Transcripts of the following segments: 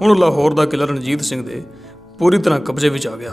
ਹੁਣ ਲਾਹੌਰ ਦਾ ਕਿਲ੍ਹਾ ਰਣਜੀਤ ਸਿੰਘ ਦੇ ਪੂਰੀ ਤਰ੍ਹਾਂ ਕਬਜ਼ੇ ਵਿੱਚ ਆ ਗਿਆ।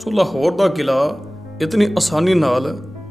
ਸੋ ਲਾਹੌਰ ਦਾ ਕਿਲ੍ਹਾ ਇਤਨੀ ਆਸਾਨੀ ਨਾਲ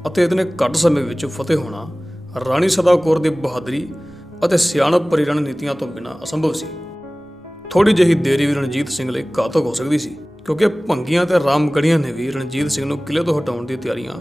ਅਤੇ ਇਤਨੇ ਘੱਟ ਸਮੇਂ ਵਿੱਚ ਫਤਿਹ ਹੋਣਾ ਰਾਣੀ ਸਦਾ ਕੌਰ ਦੀ ਬਹਾਦਰੀ ਅਤੇ ਸਿਆਣਪ ਭਰੀ ਰਣਨੀਤੀਆਂ ਤੋਂ ਬਿਨਾਂ ਅਸੰਭਵ ਸੀ। ਥੋੜੀ ਜਿਹੀ ਦੇਰੀ ਵੀ ਰਣਜੀਤ ਸਿੰਘ ਲਈ ਘਾਤਕ ਹੋ ਸਕਦੀ ਸੀ, ਕਿਉਂਕਿ ਭੰਗੀਆਂ ਤੇ ਰਾਮਗੜੀਆਂ ਨੇ ਵੀ ਰਣਜੀਤ ਸਿੰਘ ਨੂੰ ਕਿਲੇ ਤੋਂ ਹਟਾਉਣ ਦੀ ਤਿਆਰੀਆਂ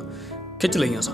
ਖਿੱਚ ਲਈਆਂ ਸਨ।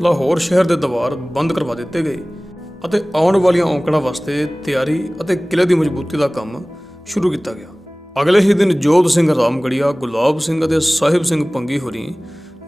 ਲਾਹੌਰ ਸ਼ਹਿਰ ਦੇ ਦਵਾਰ ਬੰਦ ਕਰਵਾ ਦਿੱਤੇ ਗਏ। ਅਤੇ ਆਉਣ ਵਾਲੀਆਂ ਔਂਕੜਾਂ ਵਾਸਤੇ ਤਿਆਰੀ ਅਤੇ ਕਿਲੇ ਦੀ ਮਜ਼ਬੂਤੀ ਦਾ ਕੰਮ ਸ਼ੁਰੂ ਕੀਤਾ ਗਿਆ। ਅਗਲੇ ਹੀ ਦਿਨ ਜੋਧ ਸਿੰਘ ਰਾਮਗੜੀਆ, ਗੁਲਾਬ ਸਿੰਘ ਅਤੇ ਸਾਹਿਬ ਸਿੰਘ ਪੰਗੀ ਹੋਰੀ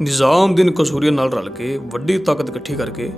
ਨਿਜ਼ਾਮਦੀਨ ਕਸੂਰੀਆ ਨਾਲ ਰਲ ਕੇ ਵੱਡੀ ਤਾਕਤ ਇਕੱਠੀ ਕਰਕੇ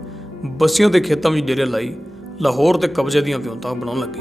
ਬੱਸੀਆਂ ਦੇ ਖੇਤਾਂ ਵਿੱਚ ਡੇਰੇ ਲਾਈ ਲਾਹੌਰ ਤੇ ਕਬਜ਼ੇ ਦੀਆਂ ਵਿਉਂਤਾਂ ਬਣਾਉਣ ਲੱਗੇ।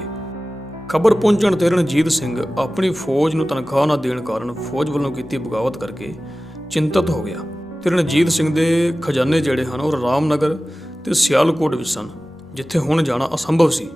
ਖਬਰ ਪਹੁੰਚਣ ਤੇ ਰਣਜੀਤ ਸਿੰਘ ਆਪਣੀ ਫੌਜ ਨੂੰ ਤਨਖਾਹ ਨਾ ਦੇਣ ਕਾਰਨ ਫੌਜ ਵੱਲੋਂ ਕੀਤੀ ਬਗਾਵਤ ਕਰਕੇ ਚਿੰਤਤ ਹੋ ਗਿਆ। ਤੇ ਰਣਜੀਤ ਸਿੰਘ ਦੇ ਖਜ਼ਾਨੇ ਜਿਹੜੇ ਹਨ ਉਹ ਰਾਮਨਗਰ ਤੇ ਸਿਆਲਕੋਟ ਵਿੱਚ ਸਨ। ਜਿੱਥੇ ਹੁਣ ਜਾਣਾ ਅਸੰਭਵ ਸੀ।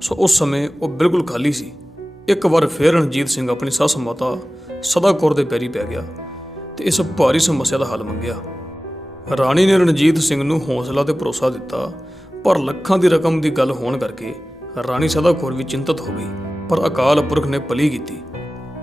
ਸੋ ਉਸ ਸਮੇਂ ਉਹ ਬਿਲਕੁਲ ਖਾਲੀ ਸੀ। ਇੱਕ ਵਾਰ ਫਿਰ ਰਣਜੀਤ ਸਿੰਘ ਆਪਣੀ ਸੱਸ ਮਾਤਾ ਸਦਾ ਕੌਰ ਦੇ ਪੈਰੀ ਪੈ ਗਿਆ ਤੇ ਇਸ ਭਾਰੀ ਸਮੱਸਿਆ ਦਾ ਹੱਲ ਮੰਗਿਆ। ਰਾਣੀ ਨੇ ਰਣਜੀਤ ਸਿੰਘ ਨੂੰ ਹੌਸਲਾ ਤੇ ਭਰੋਸਾ ਦਿੱਤਾ, ਪਰ ਲੱਖਾਂ ਦੀ ਰਕਮ ਦੀ ਗੱਲ ਹੋਣ ਕਰਕੇ ਰਾਣੀ ਸਦਾ ਕੌਰ ਵੀ ਚਿੰਤਤ ਹੋ ਗਈ, ਪਰ ਅਕਾਲ ਪੁਰਖ ਨੇ ਪਲੀ ਕੀਤੀ।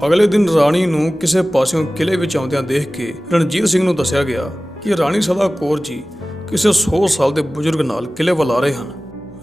ਅਗਲੇ ਦਿਨ ਰਾਣੀ ਨੂੰ ਕਿਸੇ ਪਾਸਿਓਂ ਕਿਲੇ ਵਿੱਚ ਆਉਂਦਿਆਂ ਦੇਖ ਕੇ ਰਣਜੀਤ ਸਿੰਘ ਨੂੰ ਦੱਸਿਆ ਗਿਆ ਕਿ ਰਾਣੀ ਸਦਾ ਕੌਰ ਜੀ ਕਿਸੇ 100 ਸਾਲ ਦੇ ਬਜ਼ੁਰਗ ਨਾਲ ਕਿਲੇ ਵੱਲ ਆ ਰਹੇ ਹਨ।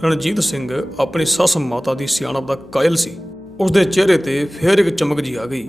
ਰਣਜੀਤ ਸਿੰਘ ਆਪਣੀ ਸੱਸ ਮਾਤਾ ਦੀ ਸਿਆਣਪ ਦਾ ਕਾਇਲ ਸੀ। ਉਸ ਦੇ ਚਿਹਰੇ ਤੇ ਫੇਰ ਇੱਕ ਚਮਕ ਜੀ ਆ ਗਈ।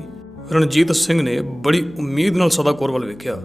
ਰਣਜੀਤ ਸਿੰਘ ਨੇ ਬੜੀ ਉਮੀਦ ਨਾਲ ਸਦਾ ਕੌਰ ਵੱਲ ਵੇਖਿਆ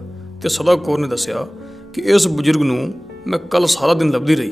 ਤੇ ਸਦਾ ਕੌਰ ਨੇ ਦੱਸਿਆ ਕਿ ਇਸ ਬਜ਼ੁਰਗ ਨੂੰ ਮੈਂ ਕੱਲ ਸਾਰਾ ਦਿਨ ਲੱਭਦੀ ਰਹੀ।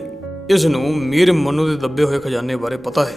ਇਸ ਨੂੰ ਮੀਰ ਮਨੂ ਦੇ ਦੱਬੇ ਹੋਏ ਖਜ਼ਾਨੇ ਬਾਰੇ ਪਤਾ ਹੈ।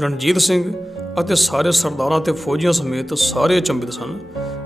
ਰਣਜੀਤ ਸਿੰਘ ਅਤੇ ਸਾਰੇ ਸਰਦਾਰਾਂ ਤੇ ਫੌਜੀਆਂ ਸਮੇਤ ਸਾਰੇ ਅਚੰਭਿਤ ਸਨ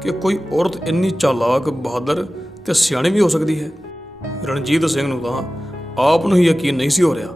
ਕਿ ਕੋਈ ਔਰਤ ਇੰਨੀ ਚਾਲਾਕ, ਬਹਾਦਰ ਤੇ ਸਿਆਣੀ ਵੀ ਹੋ ਸਕਦੀ ਹੈ। ਰਣਜੀਤ ਸਿੰਘ ਨੂੰ ਤਾਂ ਆਪ ਨੂੰ ਹੀ ਯਕੀਨ ਨਹੀਂ ਸੀ ਹੋ ਰਿਹਾ,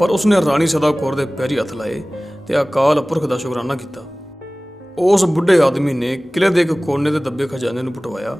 ਪਰ ਉਸਨੇ ਰਾਣੀ ਸਦਾ ਕੌਰ ਦੇ ਪੈਰੀ ਹੱਥ ਲਾਏ ਤੇ ਅਕਾਲ ਪੁਰਖ ਦਾ ਸ਼ੁਕਰਾਨਾ ਕੀਤਾ। ਉਸ ਬੁੱਢੇ ਆਦਮੀ ਨੇ ਕਿਲੇ ਦੇ ਇੱਕ ਕੋਨੇ ਦੇ ਦੱਬੇ ਖਜ਼ਾਨੇ ਨੂੰ ਪਟਵਾਇਆ,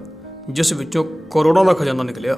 ਜਿਸ ਵਿੱਚੋਂ ਕਰੋੜਾਂ ਦਾ ਖਜ਼ਾਨਾ ਨਿਕਲਿਆ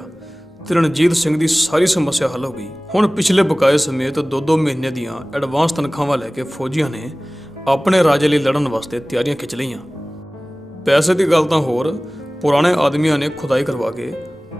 ਤੇ ਰਣਜੀਤ ਸਿੰਘ ਦੀ ਸਾਰੀ ਸਮੱਸਿਆ ਹੱਲ ਹੋ ਗਈ। ਹੁਣ ਪਿਛਲੇ ਬਕਾਏ ਸਮੇਤ ਦੋ ਦੋ ਮਹੀਨੇ ਦੀਆਂ ਐਡਵਾਂਸ ਤਨਖਾਹਾਂ ਲੈ ਕੇ ਫੌਜੀਆਂ ਨੇ ਆਪਣੇ ਰਾਜੇ ਲਈ ਲੜਨ ਵਾਸਤੇ ਤਿਆਰੀਆਂ ਖਿੱਚ ਲਈਆਂ। ਪੈਸੇ ਦੀ ਗੱਲ ਤਾਂ ਹੋਰ, ਪੁਰਾਣੇ ਆਦਮੀਆਂ ਨੇ ਖੁਦਾਈ ਕਰਵਾ ਕੇ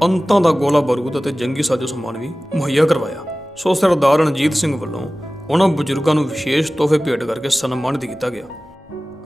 ਅੰਤਾਂ ਦਾ ਗੋਲਾ ਬਾਰੂਦ ਅਤੇ ਜੰਗੀ ਸਾਜ਼ੋ ਸਮਾਨ ਵੀ ਮੁਹੱਈਆ ਕਰਵਾਇਆ। ਸੋ ਸਰਦਾਰ ਰਣਜੀਤ ਸਿੰਘ ਵੱਲੋਂ ਉਹਨਾਂ ਬਜ਼ੁਰਗਾਂ ਨੂੰ ਵਿਸ਼ੇਸ਼ ਤੋਹਫੇ ਭੇਟ ਕਰਕੇ ਸਨਮਾਨਿਤ ਕੀਤਾ ਗਿਆ।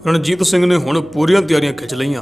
ਰਣਜੀਤ ਸਿੰਘ ਨੇ ਹੁਣ ਪੂਰੀਆਂ ਤਿਆਰੀਆਂ ਖਿੱਚ ਲਈਆਂ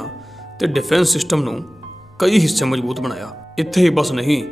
ਤੇ ਡਿਫੈਂਸ ਸਿਸਟਮ ਨੂੰ ਕਈ ਹਿੱਸੇ ਮਜ਼ਬੂਤ ਬਣਾਇਆ। ਇੱਥੇ ਹੀ ਬਸ ਨਹੀਂ,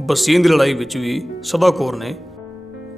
ਬਸੀਨ ਦੀ ਲੜਾਈ ਵਿੱਚ ਵੀ ਸਦਾ ਕੌਰ ਨੇ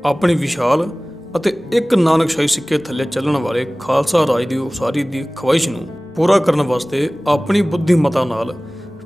ਆਪਣੀ ਵਿਸ਼ਾਲ ਅਤੇ ਇੱਕ ਨਾਨਕਸ਼ਾਹੀ ਸਿੱਕੇ ਥੱਲੇ ਚੱਲਣ ਵਾਲੇ ਖਾਲਸਾ ਰਾਜ ਦੀ ਉਸਾਰੀ ਦੀ ਖਵਾਇਸ਼ ਨੂੰ ਪੂਰਾ ਕਰਨ ਵਾਸਤੇ ਆਪਣੀ ਬੁੱਧੀਮਤਾ ਨਾਲ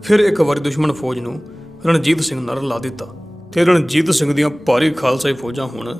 ਫਿਰ ਇੱਕ ਵਾਰੀ ਦੁਸ਼ਮਣ ਫੌਜ ਨੂੰ ਰਣਜੀਤ ਸਿੰਘ ਨਾਲ ਰਲਾ ਦਿੱਤਾ ਤੇ ਰਣਜੀਤ ਸਿੰਘ ਦੀਆਂ ਭਾਰੀ ਖਾਲਸਾਈ ਫੌਜਾਂ ਹੁਣ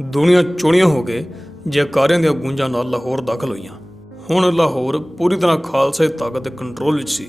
ਦੁਨੀਆ ਚੋਣੀਆਂ ਹੋ ਕੇ ਜੈਕਾਰਿਆਂ ਦੀਆਂ ਗੂੰਜਾਂ ਨਾਲ ਲਾਹੌਰ ਦਾਖਲ ਹੋਈਆਂ। ਹੁਣ ਲਾਹੌਰ ਪੂਰੀ ਤਰ੍ਹਾਂ ਖਾਲਸਾਈ ਤਾਕਤ ਦੇ ਕੰਟਰੋਲ ਵਿੱਚ ਸੀ।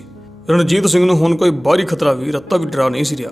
ਰਣਜੀਤ ਸਿੰਘ ਨੂੰ ਹੁਣ ਕੋਈ ਬਾਹਰੀ ਖਤਰਾ ਵੀ, ਰੱਤਾ ਵੀ ਡਰਾ ਨਹੀਂ ਸੀ ਰਿਹਾ,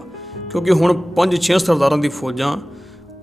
ਕਿਉਂਕਿ ਹੁਣ ਪੰਜ ਛੇ ਸਰਦਾਰਾਂ ਦੀ ਫੌਜਾਂ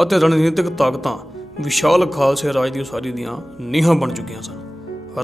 ਅਤੇ ਰਣਨੀਤਿਕ ਤਾਕਤਾਂ ਵਿਸ਼ਾਲ ਖਾਲਸੇ ਰਾਜ ਦੀ ਉਸਾਰੀ ਦੀਆਂ ਨੀਹਾਂ ਬਣ ਚੁੱਕੀਆਂ ਸਨ।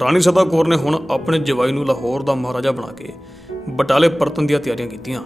ਰਾਣੀ ਸਦਾ ਕੌਰ ਨੇ ਹੁਣ ਆਪਣੇ ਜਵਾਈ ਨੂੰ ਲਾਹੌਰ ਦਾ ਮਹਾਰਾਜਾ ਬਣਾ ਕੇ ਬਟਾਲੇ ਪਰਤਨ ਦੀਆਂ ਤਿਆਰੀਆਂ ਕੀਤੀਆਂ।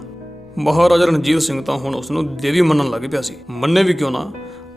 ਮਹਾਰਾਜਾ ਰਣਜੀਤ ਸਿੰਘ ਤਾਂ ਹੁਣ ਉਸ ਨੂੰ ਦੇਵੀ ਮੰਨਣ ਲੱਗ ਪਿਆ ਸੀ। ਮੰਨੇ ਵੀ ਕਿਉਂ ਨਾ?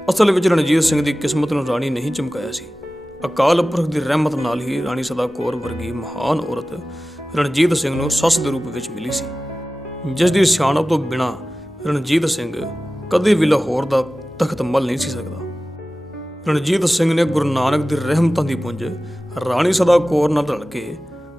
ਅਸਲ ਵਿੱਚ ਰਣਜੀਤ ਸਿੰਘ ਦੀ ਕਿਸਮਤ ਨੂੰ ਰਾਣੀ ਨਹੀਂ ਚਮਕਾਇਆ ਸੀ। ਅਕਾਲ ਪੁਰਖ ਦੀ ਰਹਿਮਤ ਨਾਲ ਹੀ ਰਾਣੀ ਸਦਾ ਕੌਰ ਵਰਗੀ ਮਹਾਨ ਔਰਤ ਰਣਜੀਤ ਸਿੰਘ ਨੂੰ ਸੱਸ ਦੇ ਰੂਪ ਵਿੱਚ ਮਿਲੀ ਸੀ। ਜਿਸ ਦੀ ਸਿਆਣਪ ਤੋਂ ਬਿਨਾ ਰਣਜੀਤ ਸਿੰਘ ਕਦੇ ਵੀ ਲਾਹੌਰ ਦਾ ਤਖਤ ਮੱਲ ਨਹੀਂ ਸੀ ਸਕਦਾ। ਰਣਜੀਤ ਸਿੰਘ ਨੇ ਗੁਰੂ ਨਾਨਕ ਦੀ ਰਹਿਮਤਾਂ ਦੀ ਪੁੰਜ ਰਾਣੀ ਸਦਾ ਕੌਰ ਨਾਲ ਰਲ ਕੇ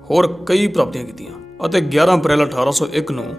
ਹੋਰ ਕਈ ਪ੍ਰਾਪਤੀਆਂ ਕੀਤੀਆਂ। ਅਤੇ 11 ਅਪ੍ਰੈਲ 1801 ਨੂੰ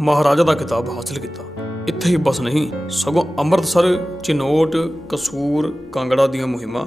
ਮਹਾਰਾਜਾ ਦਾ ਖਿਤਾਬ ਹਾਸਲ ਕੀਤਾ। ਇੱਥੇ ਹੀ ਬਸ ਨਹੀਂ, ਸਗੋਂ ਅੰਮ੍ਰਿਤਸਰ, ਚਿਨੋਟ, ਕਸੂਰ, ਕਾਂਗੜਾ ਦੀਆਂ ਮੁਹਿੰਮਾਂ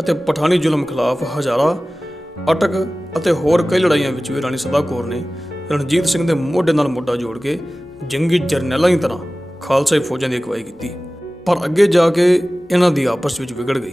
ਅਤੇ ਪਠਾਨੀ ਜ਼ੁਲਮ ਖਿਲਾਫ ਹਜ਼ਾਰਾਂ ਅਟਕ ਅਤੇ ਹੋਰ ਕਈ ਲੜਾਈਆਂ ਵਿੱਚ ਵੀ ਰਾਣੀ ਸਦਾ ਕੌਰ ਨੇ ਰਣਜੀਤ ਸਿੰਘ ਦੇ ਮੋਢੇ ਨਾਲ ਮੋਢਾ ਜੋੜ ਕੇ ਜੰਗੀ ਜਰਨੈਲਾਂ ਦੀ ਤਰ੍ਹਾਂ ਖਾਲਸਾਈ ਫੌਜਾਂ ਦੀ ਅਗਵਾਈ ਕੀਤੀ। ਪਰ ਅੱਗੇ ਜਾ ਕੇ ਇਹਨਾਂ ਦੀ ਆਪਸ ਵਿੱਚ ਵਿਗੜ ਗਈ।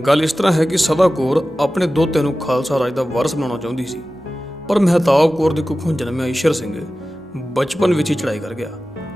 ਗੱਲ ਇਸ ਤਰ੍ਹਾਂ ਹੈ ਕਿ ਸਦਾ ਕੌਰ ਆਪਣੇ ਦੋਤੇ ਨੂੰ ਖਾਲਸਾ ਰਾਜ ਦਾ ਵਾਰਸ ਬਣਾਉਣਾ ਚਾਹੁੰਦੀ ਸੀ। ਪਰ ਮਹਿਤਾਬ ਕੌਰ ਦੀ ਕੁੱਖੋਂ ਜਨਮਿਆ ਈਸ਼ਰ ਸਿੰਘ। ਬਚਪਨ ਵਿੱਚ ਹੀ ਚੜਾਈ ਕਰ ਗਿਆ।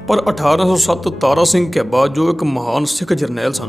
ਪਰ 1807 ਤਾਰਾ ਸਿੰਘ ਘੈਬਾ ਜੋ ਇੱਕ ਮਹਾਨ ਸਿੱਖ ਜਰਨੈਲ ਸਨ,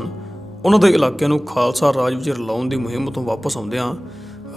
ਉਹਨਾਂ ਦੇ ਇਲਾਕੇ ਨੂੰ ਖਾਲਸਾ ਰਾਜ ਵਿੱਚ ਰਲਾਉਣ ਦੀ ਮੁਹਿੰਮ ਤੋਂ ਵਾਪਸ ਆਉਂਦਿਆਂ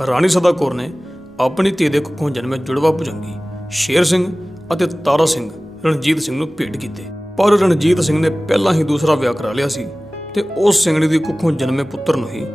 ਰਾਣੀ ਸਦਾ ਕੌਰ ਨੇ ਆਪਣੀ ਧੀ ਦੇ ਕੁੱਖੋਂ ਜਨਮੇ ਜੁੜਵਾ ਭੁਜੰਗੀ, ਸ਼ੇਰ ਸਿੰਘ ਅਤੇ ਤਾਰਾ ਸਿੰਘ ਰਣਜੀਤ ਸਿੰਘ ਨੂੰ ਭੇਟ ਕੀਤੇ। ਪਰ ਰਣਜੀਤ ਸਿੰਘ ਨੇ ਪਹਿਲਾਂ ਹੀ ਦੂਸਰਾ ਵਿਆਹ ਕਰਾ ਲਿਆ ਸੀ ਤੇ ਉਸ ਸਿੰਘਣੀ ਦੀ ਕੁੱਖੋਂ ਜਨਮੇ ਪੁੱਤਰ ਨੂੰ ਹੀ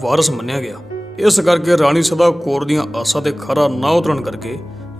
ਵਾਰਸ ਮੰਨਿਆ ਗਿਆ। ਇਸ ਕਰਕੇ ਰਾਣੀ ਸਦਾ ਕੌਰ ਦੀਆਂ ਆਸਾਂ ਤੇ ਖਰਾ ਨਾ ਉਤਰਨ ਕਰਕੇ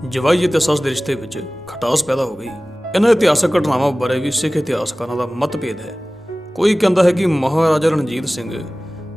ਜਵਾਈ ਅਤੇ ਸੱਸ ਦੇ ਰਿਸ਼ਤੇ ਵਿੱਚ ਖਟਾਸ ਪੈਦਾ ਹੋ ਗਈ। ਇਹਨਾਂ ਇਤਿਹਾਸਕ ਘਟਨਾਵਾਂ ਬਾਰੇ ਵੀ ਸਿੱਖ ਇਤਿਹਾਸਕਾਰਾਂ ਦਾ ਮਤਭੇਦ ਹੈ। ਕੋਈ ਕਹਿੰਦਾ ਹੈ ਕਿ ਮਹਾਰਾਜਾ ਰਣਜੀਤ ਸਿੰਘ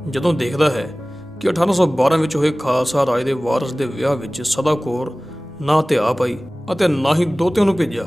ਜਦੋਂ ਦੇਖਦਾ ਹੈ ਕਿ 1812 ਵਿੱਚ ਹੋਏ ਖਾਲਸਾ ਰਾਜ ਦੇ ਵਾਰਸ ਦੇ ਵਿਆਹ ਵਿੱਚ ਸਦਾ ਕੌਰ ਨਾ ਤੇ ਆ ਪਾਈ ਅਤੇ ਨਾ ਹੀ ਦੋਤਿਆਂ ਨੂੰ ਭੇਜਿਆ,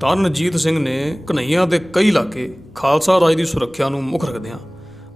ਤਾਂ ਰਣਜੀਤ ਸਿੰਘ ਨੇ ਕਨਈਆ ਦੇ ਕਈ ਇਲਾਕੇ ਖਾਲਸਾ ਰਾਜ ਦੀ ਸੁਰੱਖਿਆ ਨੂੰ ਮੁੱਖ ਰੱਖਦਿਆਂ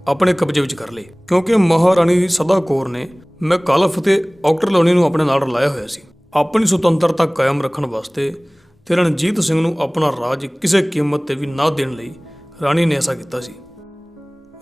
ਆਪਣੇ ਕਬਜ਼ੇ ਵਿੱਚ ਕਰ ਲਏ। ਕਿਉਂਕਿ ਮਹਾਰਾਣੀ ਸਦਾ ਕੌਰ ਨੇ ਮੈਕਾਲਫ ਤੇ ਆਕਟਰਲੋਨੀ ਨੂੰ ਆਪਣੇ ਨਾਲ ਰਲਾਇਆ ਹੋਇਆ ਸੀ। ਆਪਣੀ ਸੁਤੰਤਰਤਾ ਕਾਇਮ ਰੱਖਣ ਵਾਸਤੇ ਤੇ ਰਣਜੀਤ ਸਿੰਘ ਨੂੰ ਆਪਣਾ ਰਾਜ ਕਿਸੇ ਕੀਮਤ ਤੇ ਵੀ ਨਾ ਦੇਣ ਲਈ ਰਾਣੀ ਨੇ ਐਸਾ ਕੀਤਾ ਸੀ।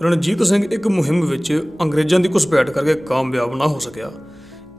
ਰਣਜੀਤ ਸਿੰਘ ਇੱਕ ਮੁਹਿੰਮ ਵਿੱਚ ਅੰਗਰੇਜ਼ਾਂ ਦੀ ਘੁਸਪੈਠ ਕਰਕੇ ਕਾਮਯਾਬ ਨਾ ਹੋ ਸਕਿਆ।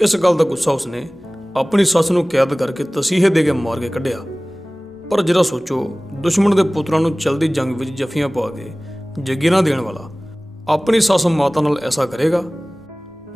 ਇਸ ਗੱਲ ਦਾ ਗੁੱਸਾ ਉਸਨੇ ਆਪਣੀ ਸੱਸ ਨੂੰ ਕੈਦ ਕਰਕੇ ਤਸੀਹੇ ਦੇ ਕੇ ਮਾਰ ਕੇ ਕੱਢਿਆ। ਪਰ ਜਰਾ ਸੋਚੋ, ਦੁਸ਼ਮਣ ਦੇ ਪੁੱਤਰਾਂ ਨੂੰ ਚਲਦੀ ਜੰਗ ਵਿੱਚ ਜਫੀਆਂ ਪਾ ਕੇ ਜਗੀਰਾਂ ਦੇਣ ਵਾਲਾ ਆਪਣੀ ਸੱਸ ਮਾਤਾ ਨਾਲ ਐਸਾ ਕਰੇਗਾ,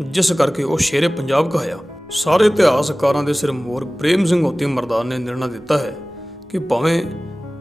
ਜਿਸ ਕਰਕੇ ਉਹ ਸ਼ੇਰੇ ਪੰਜਾਬ ਕਹਾਇਆ। ਸਾਰੇ ਇਤਿਹਾਸਕਾਰਾਂ ਦੇ ਸਿਰ ਮੋਰ ਪ੍ਰੇਮ ਸਿੰਘ ਹੋਤੀ ਮਰਦਾਨ ਨੇ ਨਿਰਣਾ ਦਿੱਤਾ ਹੈ ਕਿ ਭਾਵੇਂ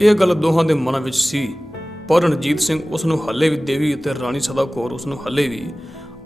ਇਹ ਗੱਲ ਦੋਹਾਂ ਦੇ ਮਨਾਂ ਵਿੱਚ ਸੀ, ਪਰ ਰਣਜੀਤ ਸਿੰਘ ਉਸ ਨੂੰ ਹੱਲੇ ਵੀ ਦੇਵੀ ਅਤੇ ਰਾਣੀ ਸਦਾ ਕੌਰ ਉਸ ਨੂੰ ਹੱਲੇ ਵੀ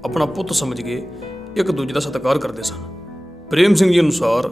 ਆਪਣਾ ਪੁੱਤ ਸਮਝ ਕੇ ਇੱਕ ਦੂਜੇ ਦਾ ਸਤਿਕਾਰ ਕਰਦੇ ਸਨ। ਪ੍ਰੇਮ ਸਿੰਘ ਜੀ ਅਨੁਸਾਰ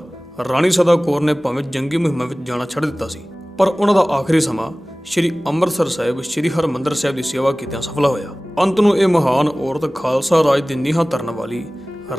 ਰਾਣੀ ਸਦਾ ਕੌਰ ਨੇ ਭਾਵੇਂ ਜੰਗੀ ਮੁਹਿੰਮਾਂ ਵਿੱਚ ਜਾਣਾ ਛੱਡ ਦਿੱਤਾ ਸੀ। ਪਰ ਉਹਨਾਂ ਦਾ ਆਖਰੀ ਸਮਾਂ ਸ੍ਰੀ ਅੰਮ੍ਰਿਤਸਰ ਸਾਹਿਬ, ਸ੍ਰੀ ਹਰਮੰਦਰ ਸਾਹਿਬ ਦੀ ਸੇਵਾ ਕੀਤਿਆਂ ਸਫਲਾ ਹੋਇਆ। ਅੰਤ ਨੂੰ ਇਹ ਮਹਾਨ ਔਰਤ ਖਾਲਸਾ ਰਾਜ ਦੀ ਨੀਹਾਂ ਧਰਨ ਵਾਲੀ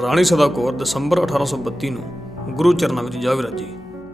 ਰਾਣੀ ਸਦਾ ਕੌਰ ਦਸੰਬਰ 1832 ਨੂੰ ਗੁਰੂ ਚਰਨਾਂ ਵਿੱਚ ਜਾ ਵਿਰਾਜੀ।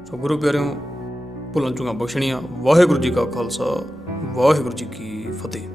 ਸੋ ਗੁਰੂ ਪਿਆਰਿਓ ਭੁੱਲਾਂ ਚੁੰਗਾਂ ਬਖਸ਼ਣੀਆਂ, ਵਾਹਿਗੁਰੂ ਜੀ ਕਾ ਖਾਲਸਾ, ਵਾਹਿਗੁਰੂ ਜੀ ਕੀ ਫਤਿਹ।